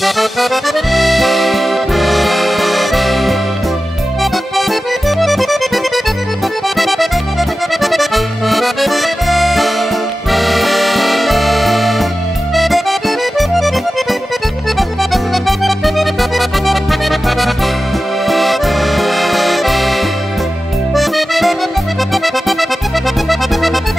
Música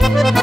Música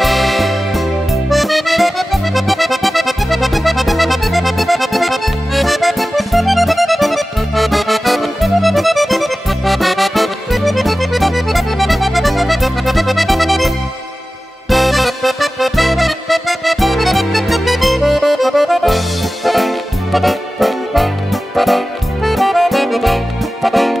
Thank you.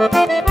Thank